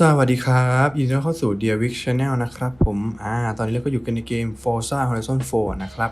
สวัสดีครับ ยินดีต้อนรับเข้าสู่ Dear Wick Channel นะครับผมอ่าตอนนี้เราก็อยู่กันในเกม Forza Horizon 4 นะครับ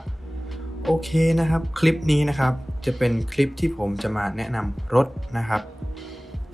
โอเคนะครับ คลิปนี้นะครับ จะเป็นคลิปที่ผมจะมาแนะนำรถนะครับ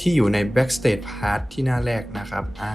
ที่อยู่ใน Backstage Part ที่หน้าแรกนะครับอ่า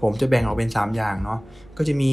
ผมจะแบ่งออกเป็น 3 อย่างเนาะก็จะมี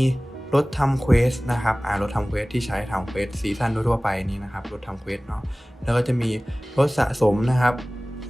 รถทำเควสนะครับอ่ารถทำเควสที่ใช้ทำเควสซีซั่นทั่วไปนี่นะครับ รถทำเควสเนาะแล้วก็จะมีรถสะสมนะครับ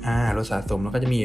อ่ารถสะสมแล้วก็จะมี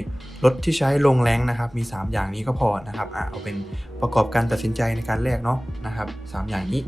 รถที่ใช้ลงแรงนะครับ มี 3 อย่างนี้ก็พอนะครับอ่าเอาเป็นประกอบการตัดสินใจในการแลกเนาะนะครับสามอย่างนี้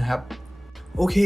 นะครับโอเค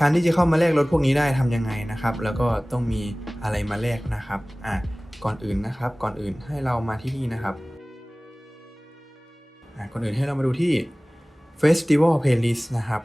การที่จะเข้ามาแลกรถพวกนี้ได้ทำยังไงนะครับ แล้วก็ต้องมีอะไรมาแลกนะครับอะก่อนอื่นนะครับ ก่อนอื่นให้เรามาที่นี่นะครับอะก่อนอื่นให้เรามาดูที่ Festival Playlist นะครับ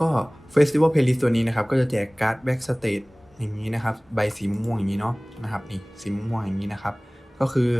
ก็ Festival Playlist ตัวนี้นะครับ ก็จะแจกการ์ด Backstage อย่างนี้นะครับ ใบสีม่วงอย่างนี้เนาะนะครับนี่สีม่วงอย่างนี้นะครับ ก็คือ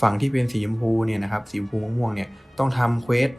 ฝั่งที่เป็นสีชมพูเนี่ยนะครับสีชมพูม่วงเนี่ยต้องทำเควส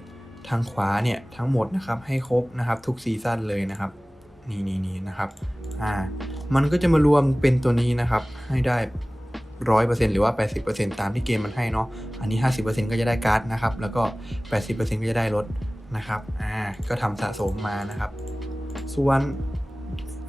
ทางขวาเนี่ยทั้งหมดนะครับให้ครบนะครับทุกซีซั่นเลยนะครับนี่นี่นี่นะครับอ่ามันก็จะมารวมเป็นตัวนี้นะครับให้ได้ร้อยเปอร์เซ็นต์หรือว่า80%ตามที่เกมมันให้เนาะอันนี้50%ก็จะได้การ์ดนะครับแล้วก็80%ก็จะได้รถนะครับอ่าก็ทำสะสมมานะครับ ส่วน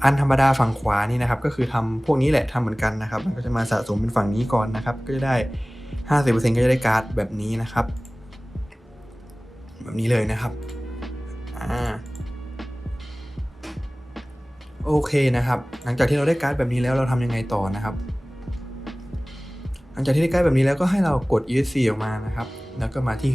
อันธรรมดาฝั่งขวานี่นะครับ ก็คือทำพวกนี้แหละทำเหมือนกันนะครับ มันก็จะมาสะสมเป็นฝั่งนี้ก่อนนะครับ ก็จะได้ 50%ก็จะได้การ์ดแบบนี้นะครับ แบบนี้เลยนะครับอ่าโอเคนะครับ หลังจากที่เราได้การ์ดแบบนี้แล้วเราทำยังไงต่อนะครับ หลังจากที่ได้การ์ดแบบนี้แล้วก็ให้เรากด ESC ออกมานะครับ แล้วก็มาที่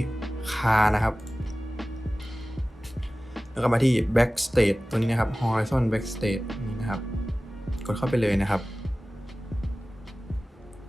คานะครับ แล้วก็มาที่ backstage ตัวนี้นะครับ horizon backstage นี่นะครับ กดเข้าไปเลยนะครับ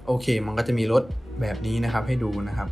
โอเค มันก็จะมีรถแบบนี้นะครับให้ดูนะครับ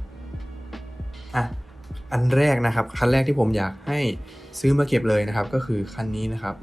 อะ อันแรกนะครับ คันแรกที่ผมอยากให้ซื้อมาเก็บเลยนะครับ ก็คือคันนี้นะครับ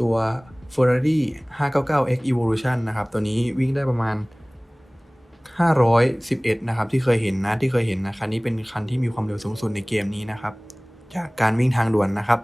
ตัว Ferrari 599X Evolution นะครับ ตัวนี้วิ่งได้ประมาณ 511 นะครับ ที่เคยเห็นนะ ที่เคยเห็นนะ คันนี้เป็นคันที่มีความเร็วสูงสุดในเกมนี้นะครับ จากการวิ่งทางด่วนนะครับ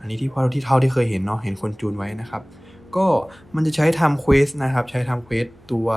อันนี้ที่พอที่เท่าที่เคยเห็นเนาะเห็นคนจูนไว้นะครับ ก็มันจะใช้ทำเควสนะครับ ใช้ทำเควสตัว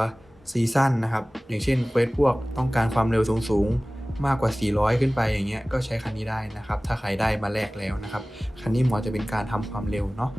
ซีซั่นนะครับ อย่างเช่นเควสพวกต้องการความเร็วสูงๆ มากกว่า 400 ขึ้นไปอย่างเงี้ยก็ใช้คันนี้ได้นะครับ ถ้าใครได้มาแลกแล้วนะครับ คันนี้หมาะจะเป็นการทำความเร็วเนาะ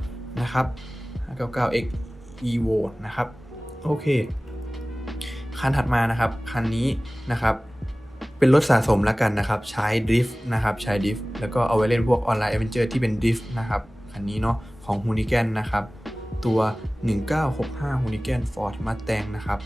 นะครับ 99x Evo นะครับ โอเค คันถัดมานะครับ คันนี้นะครับ เป็นรถสะสมแล้วกันนะครับ ใช้ดริฟต์นะครับ ใช้ดริฟต์แล้วก็เอาไว้เล่นพวกออนไลน์ a อเวนเจอร์ที่เป็นดริฟต์นะครับ คันนี้เนาะของ h u n i g a n นะครับ ตัว 1965 h u n i g a n Ford Mustang นะครับ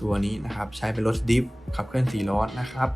ตัวนี้นะครับใช้เป็นรถดิฟขับเคลื่อน4ล้อนะครับ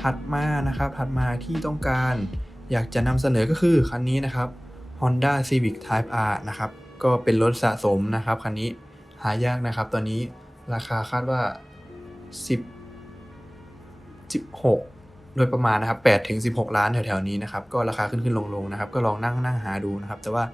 ถัดมานะครับ ถัดมาที่ต้องการอยากจะนำเสนอก็คือคันนี้นะครับ Honda Civic Type R นะครับ ก็เป็นรถสะสมนะครับคันนี้หายากนะครับ ตอนนี้ราคาคาดว่า 10 16 โดยประมาณนะครับ8ถึง16 ล้านแถวๆนี้นะครับ ก็ราคาขึ้นขึ้นลงลงนะครับ ก็ลองนั่งนั่งหาดูนะครับ แต่ว่า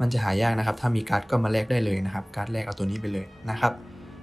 มันจะหายากนะครับ ถ้ามีการ์ดก็มาแลกได้เลยนะครับ การ์ดแลกเอาตัวนี้ไปเลยนะครับ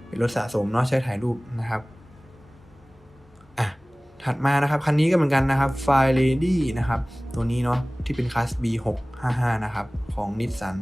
เป็นรถสะสมเนาะใช้ถ่ายรูปนะครับอะถัดมานะครับ คันนี้ก็เหมือนกันนะครับ f i r e Lady นะครับ ตัวนี้เนาะที่เป็นคลาส B655 นะครับ ของนิสสัน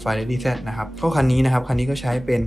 ไฟเรดี้แซนะครับ ก็คันนี้นะครับ คันนี้ก็ใช้เป็น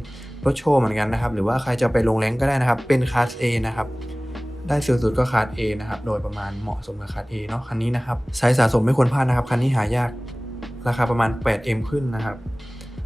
รถโชว์เหมือนกันนะครับ หรือว่าใครจะไปลงแรงก็ได้นะครับ เป็นคลาส A นะครับ ได้สูงสุดก็คลาส A นะครับ โดยประมาณเหมาะสมกับคลาส A เนาะคันนี้นะครับไซส์สะสมไม่ควรพลาดนะครับ คันนี้หายาก ราคาประมาณ 8M ขึ้นนะครับ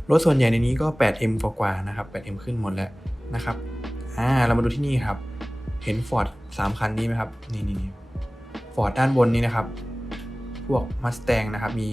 รถส่วนใหญ่ในนี้ก็ 8M กว่าๆนะครับ 8M ขึ้นหมดแล้วนะครับ อ่า เรามาดูที่นี่ครับ เห็น Ford 3 คันนี้ไหมครับ นี่นี่นี่ Ford ด้านบนนี้นะครับ พวก Mustang นะครับ มี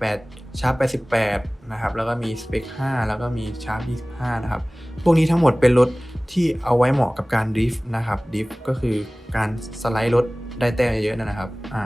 8ชาร์ป88 นะครับ แล้วก็มี Spec 5แล้วก็มีชาร์ป25 นะครับ พวกนี้ทั้งหมดเป็นรถที่เอาไว้เหมาะกับการดริฟต์นะครับดริฟต์ก็คือการสไลด์รถได้แต้มเยอะๆนะครับ อ่า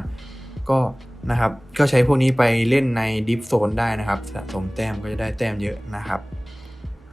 ก็นะครับ ก็ใช้พวกนี้ไปเล่นในดิฟโซนได้นะครับ สะสมแต้มก็จะได้แต้มเยอะนะครับ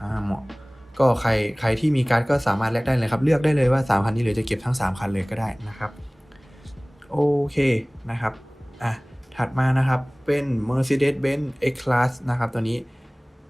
อ่า เหมาะ ก็ใครใครที่มีการ์ดก็สามารถแลกได้เลยครับ เลือกได้เลยว่า 3 คันนี้หรือจะเก็บทั้ง 3 คันเลยก็ได้นะครับ โอเคนะครับ อะ ถัดมานะครับ เป็น Mercedes-Benz X-Class นะครับ ตัวนี้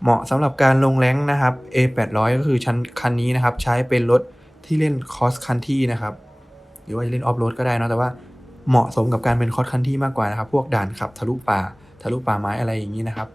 เหมาะสำหรับการลงแรงนะครับ A800 ก็คือชั้นคันนี้นะครับ ใช้เป็นรถที่เล่น cross country นะครับ หรือว่าจะเล่นออฟโรดก็ได้นะแต่ว่าเหมาะสมกับการเป็น cross country มากกว่านะครับ พวกด่านขับทะลุป่า ทะลุป่าไม้อะไรอย่างนี้นะครับ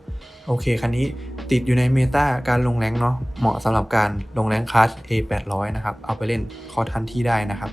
โอเค คันนี้ติดอยู่ในเมตาการลงแรงเนาะเหมาะสำหรับการลงแรงคลาส A 8 0 0 นะครับ เอาไปเล่นคอทันที่ได้นะครับ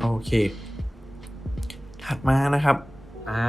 โอเค ถัดมานะครับ อ่า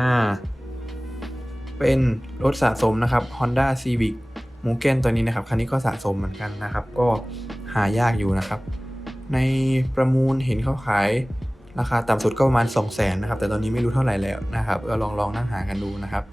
เป็นรถสะสมนะครับ Honda Civic m u g e n ตัวนี้นะครับ คันนี้ก็สะสมเหมือนกันนะครับ ก็หายากอยู่นะครับ ในประมูลเห็นเขาขายราคาต่ำสุดก็ประมาณ 2 0 0 0 0นนะครับ แต่ตอนนี้ไม่รู้เท่าไหร่แล้วนะครับ ก็ลองลองนั่งหากันดูนะครับ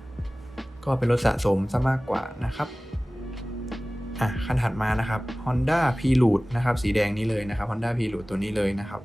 ก็เป็นรถสะสมซะมากกว่านะครับอะคันถัดมานะครับ Honda p r e l u d e นะครับ สีแดงนี้เลยนะครับ Honda p r e l u d e ตัวนี้เลยนะครับ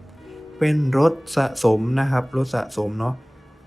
เป็นรถสะสมนะครับ รถสะสมเนาะ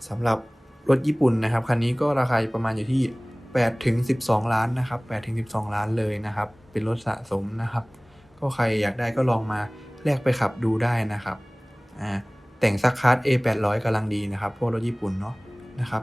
สำหรับ รถญี่ปุ่นนะครับคันนี้ก็ราคาประมาณอยู่ที่8ถึง12 ล้านนะครับ8ถึง12 ล้านเลยนะครับ เป็นรถสะสมนะครับ ก็ใครอยากได้ก็ลองมาแลกไปขับดูได้นะครับอ่าแต่งซักคัส A 8 0 0 กำลังดีนะครับ พวกรถญี่ปุ่นเนาะนะครับ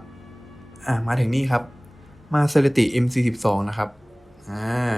อ่ามาถึงนี่ครับมาเซเลติ MC12 นะครับอ่า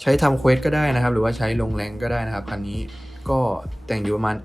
ใช้ทำเควสก็ได้นะครับ หรือว่าใช้ลงแรงก็ได้นะครับคันนี้ก็แต่งอยู่ประมาณ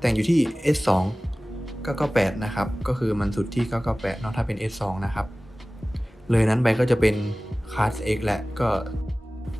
แต่งอยู่ที่ S2 998 นะครับ ก็คือมันสุดที่ 998เนาะถ้าเป็น S2 นะครับ เลยนั้นไปก็จะเป็นค a s X แหละก็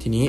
ทีนี้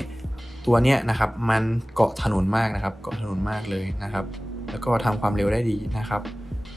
ตัวเนี้ยนะครับมันเกาะถนนมากนะครับ เกาะถนนมากเลยนะครับ แล้วก็ทำความเร็วได้ดีนะครับ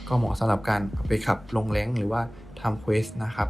ก็เหมาะสำหรับการไปขับลงแรงหรือว่าทำเควสนะครับ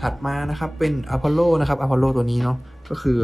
ถัดมานะครับเป็น Apollo นะครับ Apollo ตัวนี้เนาะก็คือ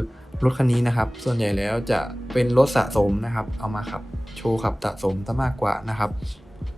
รถคันนี้นะครับ ส่วนใหญ่แล้วจะเป็นรถสะสมนะครับ เอามาขับโชว์ขับสะสมซะมากกว่านะครับ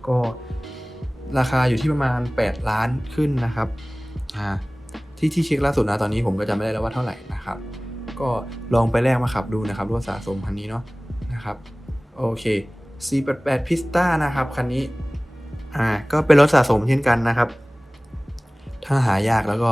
ก็ราคาอยู่ที่ประมาณ 8 ล้านขึ้นนะครับอ่าที่ที่เช็คล่าสุดนะตอนนี้ผมก็จำไม่ได้แล้วว่าเท่าไหร่นะครับ ก็ลองไปแลกมาขับดูนะครับรถสะสมคันนี้เนาะนะครับโอเค C88 Pista นะครับคันนี้อ่าก็เป็นรถสะสมเช่นกันนะครับ ถ้าหายากแล้วก็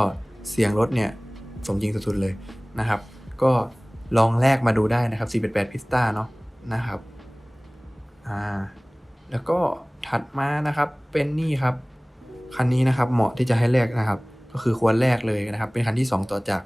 เสียงรถเนี่ยสมจริงสุดๆเลยนะครับ ก็ลองแลกมาดูได้นะครับ488 Pista เนาะนะครับอ่าแล้วก็ ถัดมานะครับเป็นนี่ครับคันนี้นะครับเหมาะที่จะให้แลกนะครับ ก็คือควรแลกเลยนะครับ เป็นคันที่ 2 ต่อจาก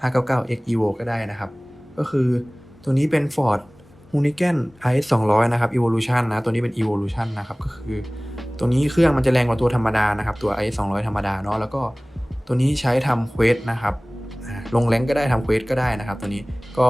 599 X Evo ก็ได้นะครับ ก็คือตัวนี้เป็น Ford h u n i g a n IS 200 นะครับ Evolution นะ ตัวนี้เป็น Evolution นะครับ ก็คือ ตัวนี้เครื่องมันจะแรงกว่าตัวธรรมดานะครับ ตัว IS 200 ธรรมดาเนาะ แล้วก็ตัวนี้ใช้ทำเควสนะครับ ลงแรงก็ได้ทำเควสก็ได้นะครับ ตัวนี้ก็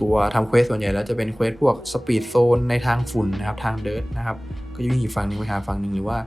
ตัวทำเควสส่วนใหญ่แล้วจะเป็นเควสพวกสปีดโซนในทางฝุ่นนะครับทางเดิร์นะครับก็วิ่งอีกฝั่งหนึงไปหาฝั่งหนึ่งหรือว่า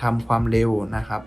ทำความเร็วนะครับ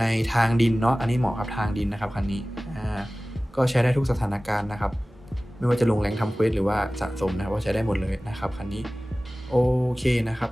ในทางดินเนาะอันนี้เหมาะกับทางดินนะครับคันนี้อ่าก็ใช้ได้ทุกสถานการณ์นะครับ ไม่ว่าจะลงแรงทำเควสหรือว่าสะสมนะครับก็ใช้ได้หมดเลยนะครับคันนี้โอเคนะครับ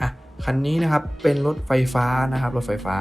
อะคันนี้นะครับเป็นรถไฟฟ้านะครับรถไฟฟ้า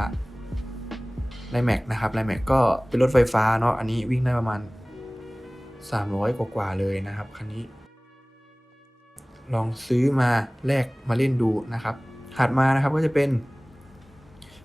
ไลแม็กนะครับไลแม็กก็เป็นรถไฟฟ้าเนาะอันนี้วิ่งได้ประมาณ 300 กว่าๆเลยนะครับคันนี้ ลองซื้อมาแลกมาเล่นดูนะครับ ถัดมานะครับก็จะเป็น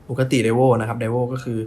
บุกติเดโวนะครับเดโวก็คือ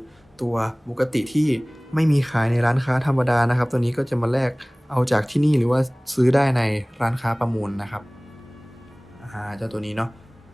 ตัวบุกติที่ไม่มีขายในร้านค้าธรรมดานะครับ ตัวนี้ก็จะมาแลกเอาจากที่นี่หรือว่าซื้อได้ในร้านค้าประมูลนะครับอ่าเจ้าตัวนี้เนาะ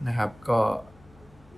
นะครับ ก็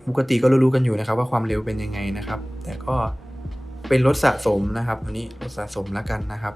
บุกติก็รู้ๆกันอยู่นะครับว่าความเร็วเป็นยังไงนะครับ แต่ก็เป็นรถสะสมนะครับ ตัวนี้รถสะสมแล้วกันนะครับ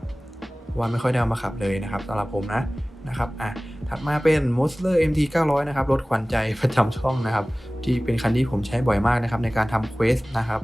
ว่าไม่ค่อยได้เอามาขับเลยนะครับสำหรับผมนะนะครับอะถัดมาเป็น m o s l e r MT 900นะครับรถขวัญใจประจำช่องนะครับ ที่เป็นคันที่ผมใช้บ่อยมากนะครับในการทำเควสนะครับ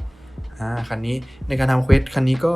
อ่าคันนี้ในการทำเควสคันนี้ก็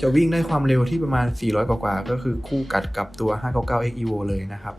จะวิ่งได้ความเร็วที่ประมาณ 400 กว่าๆก็คือคู่กัดกับตัว 599 X Evo เลยนะครับ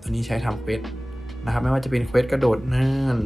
ตัวนี้ใช้ทำเควสนะครับ ไม่ว่าจะเป็นเควสกระโดดเนิน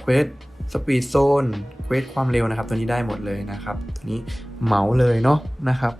เควสสปีดโซนเควสความเร็วนะครับ ตัวนี้ได้หมดเลยนะครับ ตัวนี้เหมาเลยเนาะนะครับ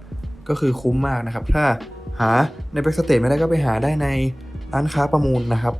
ก็คือคุ้มมากนะครับ ถ้าหาในแบ็กสเตจไม่ได้ก็ไปหาได้ในร้านค้าประมูลนะครับ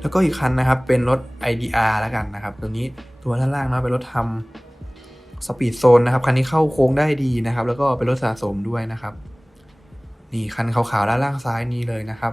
แล้วก็อีกคันนะครับเป็นรถ IDR แล้วกันนะครับ ตัวนี้ตัวด้านล่างเนาะเป็นรถทำสปีดโซนนะครับ คันนี้เข้าโค้งได้ดีนะครับ แล้วก็เป็นรถสะสมด้วยนะครับ นี่คันขาวๆด้านล่างซ้ายนี้เลยนะครับ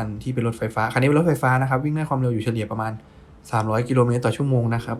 คันที่เป็นรถไฟฟ้า คันนี้เป็นรถไฟฟ้านะครับ วิ่งได้ความเร็วอยู่เฉลี่ยประมาณ 300 กิโลเมตรต่อชั่วโมงนะครับ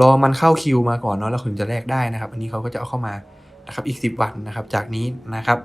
รอมันเข้าคิวมาก่อนเนาะแล้วถึงจะแลกได้นะครับ อันนี้เขาก็จะเอาเข้ามานะครับอีก 10 วันนะครับ จากนี้นะครับ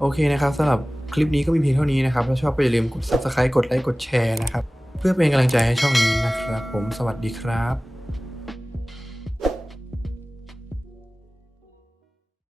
โอเคนะครับสำหรับคลิปนี้ก็มีเพียงเท่านี้นะครับถ้าชอบก็อย่าลืมกด subscribe กดไลค์กดแชร์นะครับ เพื่อเป็นกำลังใจให้ช่องนี้นะครับ ผมสวัสดีครับ